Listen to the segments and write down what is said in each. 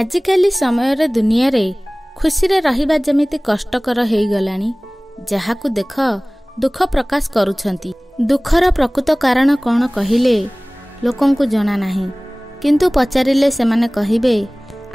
ଆଜିକାଲି ସମୟରେ ଦୁନିଆରେ ଖୁସିରେ ରହିବା ଯେମିତି କଷ୍ଟକର ହେଇଗଲାଣି ଯାହାକୁ ଦେଖ ଦୁଃଖ ପ୍ରକାଶ କରୁଛନ୍ତି। ଦୁଃଖର ପ୍ରକୃତ କାରଣ କ'ଣ କହିଲେ ଲୋକଙ୍କୁ ଜଣା ନାହିଁ। କିନ୍ତୁ ପଚାରିଲେ ସେମାନେ କହିବେ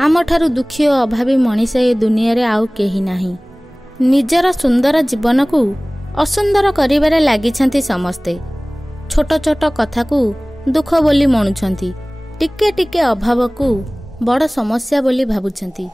ଆମଠାରୁ ଦୁଃଖୀ ଓ ଅଭାବୀ ମଣିଷ ଏ ଦୁନିଆରେ ଆଉ କେହି ନାହିଁ। ନିଜର ସୁନ୍ଦର ଜୀବନକୁ ଅସୁନ୍ଦର କରିବାରେ ଲାଗିଛନ୍ତି ସମସ୍ତେ। ଛୋଟ ଛୋଟ କଥାକୁ ଦୁଃଖ ବୋଲି ମଣୁଛନ୍ତି। ଟିକେ ଟିକେ ଅଭାବକୁ ବଡ଼ ସମସ୍ୟା ବୋଲି ଭାବୁଛନ୍ତି।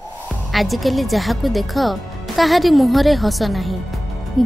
ଆଜିକାଲି ଯାହାକୁ ଦେଖ କାହାରି ମୁହଁରେ ହସ ନାହିଁ।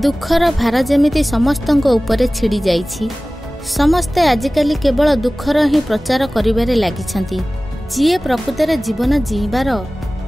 ଦୁଃଖର ଭାର ଯେମିତି ସମସ୍ତଙ୍କ ଉପରେ ଛିଡ଼ି ଯାଇଛି। ସମସ୍ତେ ଆଜିକାଲି କେବଳ ଦୁଃଖର ହିଁ ପ୍ରଚାର କରିବାରେ ଲାଗିଛନ୍ତି। ଯିଏ ପ୍ରକୃତରେ ଜୀବନ ଜୀଇବାର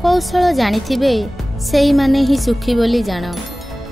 କୌଶଳ ଜାଣିଥିବେ ସେଇମାନେ ହିଁ ସୁଖୀ ବୋଲି ଜାଣ।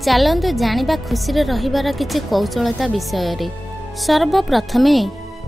ଚାଲନ୍ତୁ ଜାଣିବା ଖୁସିରେ ରହିବାର କିଛି କୌଶଳତା ବିଷୟରେ। ସର୍ବପ୍ରଥମେ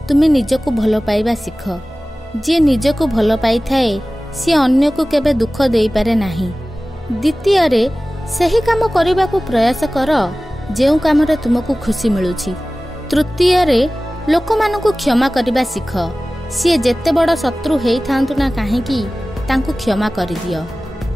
ତୁମେ ନିଜକୁ ଭଲ ପାଇବା ଶିଖ। ଯିଏ ନିଜକୁ ଭଲ ପାଇଥାଏ ସିଏ ଅନ୍ୟକୁ କେବେ ଦୁଃଖ ଦେଇପାରେ ନାହିଁ। ଦ୍ୱିତୀୟରେ ସେହି କାମ କରିବାକୁ ପ୍ରୟାସ କର ଯେଉଁ କାମରେ ତୁମକୁ ଖୁସି ମିଳୁଛି। ତୃତୀୟରେ ଲୋକମାନଙ୍କୁ କ୍ଷମା କରିବା ଶିଖ। ସିଏ ଯେତେ ବଡ଼ ଶତ୍ରୁ ହେଇଥାନ୍ତୁ ନା କାହିଁକି ତାଙ୍କୁ କ୍ଷମା କରିଦିଅ।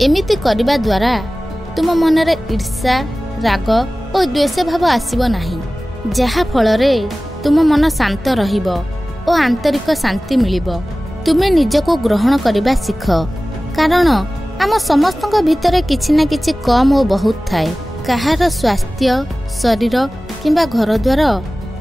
ଏମିତି କରିବା ଦ୍ୱାରା ତୁମ ମନରେ ଈର୍ଷା ରାଗ ଓ ଦ୍ୱେଷ ଭାବ ଆସିବ ନାହିଁ। ଯାହା ଫଳରେ ତୁମ ମନ ଶାନ୍ତ ରହିବ ଓ ଆନ୍ତରିକ ଶାନ୍ତି ମିଳିବ। ତୁମେ ନିଜକୁ ଗ୍ରହଣ କରିବା ଶିଖ। କାରଣ ଆମ ସମସ୍ତଙ୍କ ଭିତରେ କିଛି ନା କିଛି କମ୍ ଓ ବହୁତ ଥାଏ। କାହାର ସ୍ୱାସ୍ଥ୍ୟ ଶରୀର କିମ୍ବା ଘରଦ୍ୱାର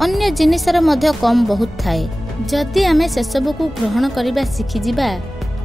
ଅନ୍ୟ ଜିନିଷରେ ମଧ୍ୟ କମ୍ ବହୁତ ଥାଏ। ଯଦି ଆମେ ସେସବୁକୁ ଗ୍ରହଣ କରିବା ଶିଖିଯିବା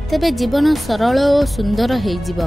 ତେବେ ଜୀବନ ସରଳ ଓ ସୁନ୍ଦର ହେଇଯିବ।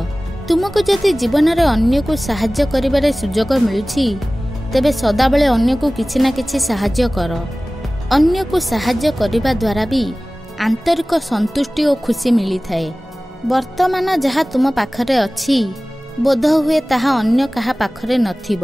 ତୁମକୁ ଯଦି ଜୀବନରେ ଅନ୍ୟକୁ ସାହାଯ୍ୟ କରିବାରେ ସୁଯୋଗ ମିଳୁଛି ତେବେ ସଦାବେଳେ ଅନ୍ୟକୁ କିଛି ନା କିଛି ସାହାଯ୍ୟ କର। ଅନ୍ୟକୁ ସାହାଯ୍ୟ କରିବା ଦ୍ୱାରା ବି ଆନ୍ତରିକ ସନ୍ତୁଷ୍ଟି ଓ ଖୁସି ମିଳିଥାଏ। ବର୍ତ୍ତମାନ ଯାହା ତୁମ ପାଖରେ ଅଛି ବୋଧହୁଏ ତାହା ଅନ୍ୟ କାହା ପାଖରେ ନଥିବ।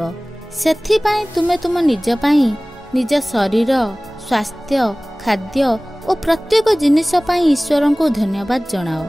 ସେଥିପାଇଁ ତୁମେ ତୁମ ନିଜ ପାଇଁ ନିଜ ଶରୀର ସ୍ୱାସ୍ଥ୍ୟ ଖାଦ୍ୟ ଓ ପ୍ରତ୍ୟେକ ଜିନିଷ ପାଇଁ ଈଶ୍ୱରଙ୍କୁ ଧନ୍ୟବାଦ ଜଣାଅ।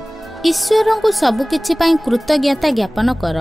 ଈଶ୍ୱରଙ୍କୁ ସବୁକିଛି ପାଇଁ କୃତଜ୍ଞତା ଜ୍ଞାପନ କର।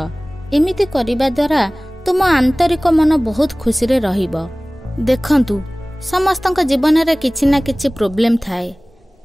ଏମିତି କରିବା ଦ୍ୱାରା ତୁମ ଆନ୍ତରିକ ମନ ବହୁତ ଖୁସିରେ ରହିବ। ଦେଖନ୍ତୁ ସମସ୍ତଙ୍କ ଜୀବନରେ କିଛି ନା କିଛି ପ୍ରୋବ୍ଲେମ୍ ଥାଏ।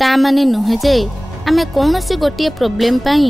ତା ମାନେ ନୁହେଁ ଯେ ଆମେ କୌଣସି ଗୋଟିଏ ପ୍ରୋବ୍ଲେମ୍ ପାଇଁ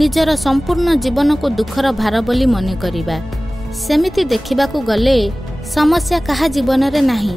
ନିଜର ସମ୍ପୂର୍ଣ୍ଣ ଜୀବନକୁ ଦୁଃଖର ଭାର ବୋଲି ମନେ କରିବା। ସେମିତି ଦେଖିବାକୁ ଗଲେ ସମସ୍ୟା କାହା ଜୀବନରେ ନାହିଁ।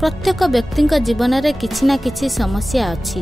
ପ୍ରତ୍ୟେକ ବ୍ୟକ୍ତିଙ୍କ ଜୀବନରେ କିଛି ନା କିଛି ସମସ୍ୟା ଅଛି।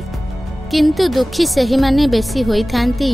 କିନ୍ତୁ ଦୁଃଖୀ ସେହିମାନେ ବେଶୀ ହୋଇଥାନ୍ତି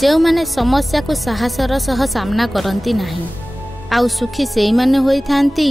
ଯେଉଁମାନେ ସମସ୍ୟାକୁ ସାହସର ସହ ସାମ୍ନା କରନ୍ତି ନାହିଁ। ଆଉ ସୁଖୀ ସେଇମାନେ ହୋଇଥାନ୍ତି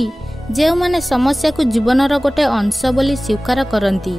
ଯେଉଁମାନେ ସମସ୍ୟାକୁ ଜୀବନର ଗୋଟେ ଅଂଶ ବୋଲି ସ୍ୱୀକାର କରନ୍ତି।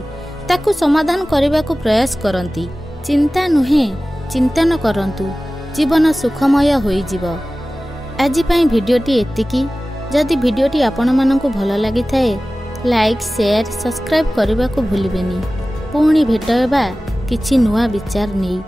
ତାକୁ ସମାଧାନ କରିବାକୁ ପ୍ରୟାସ କରନ୍ତି। ଚିନ୍ତା ନୁହେଁ ଚିନ୍ତନ କରନ୍ତୁ। ଜୀବନ ସୁଖମୟ ହୋଇଯିବ। ଆଜି ପାଇଁ ଭିଡ଼ିଓଟି ଏତିକି। ଯଦି ଭିଡ଼ିଓଟି ଆପଣମାନଙ୍କୁ ଭଲ ଲାଗିଥାଏ ଲାଇକ୍ ସେୟାର ସବସ୍କ୍ରାଇବ୍ କରିବାକୁ ଭୁଲିବେନି। ପୁଣି ଭେଟ ହେବା କିଛି ନୂଆ ବିଚାର ନେଇ।